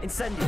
Incendio.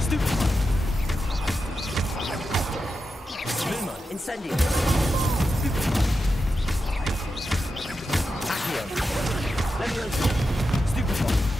Stupefy. Luma. Incendio. Stupefy.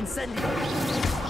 Incendio.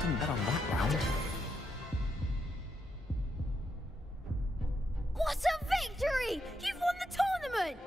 didn't bet on that round. What a victory! You've won the tournament!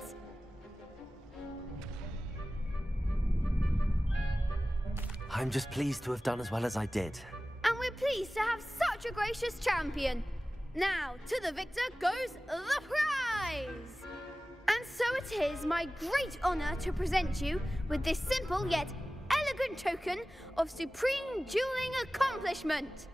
I'm just pleased to have done as well as I did. And we're pleased to have such a gracious champion. Now, to the victor goes the prize! And so it is my great honor to present you with this simple yet token of supreme dueling accomplishment.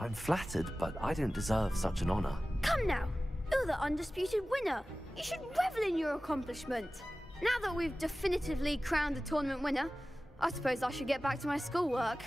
I'm flattered, but I don't deserve such an honor. Come now, you're the undisputed winner. You should revel in your accomplishment. Now that we've definitively crowned the tournament winner, I suppose I should get back to my schoolwork.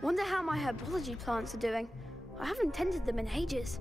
Wonder how my herbology plants are doing. I haven't tended them in ages.